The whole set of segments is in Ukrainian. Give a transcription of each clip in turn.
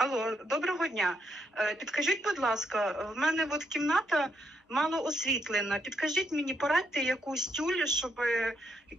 Алло, доброго дня. Е, Підкажіть, будь ласка, в мене от кімната мало освітлена. Підкажіть мені, порадьте якусь тюль, щоб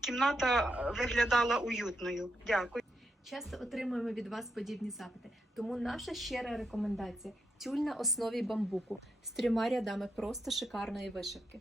кімната виглядала уютною. Дякую. Часто отримуємо від вас подібні запити, тому наша щира рекомендація тюль на основі бамбуку з трьома рядами просто шикарної вишивки.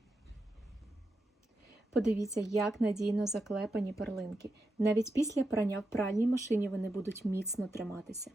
Подивіться, як надійно заклепані перлинки. Навіть після прання в пральній машині вони будуть міцно триматися.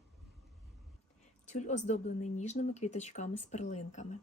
Тюль оздоблений ніжними квіточками з перлинками.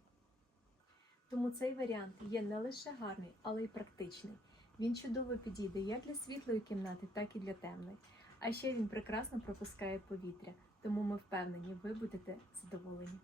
Тому цей варіант є не лише гарний, але й практичний. Він чудово підійде як для світлої кімнати, так і для темної. А ще він прекрасно пропускає повітря, тому ми впевнені, ви будете задоволені.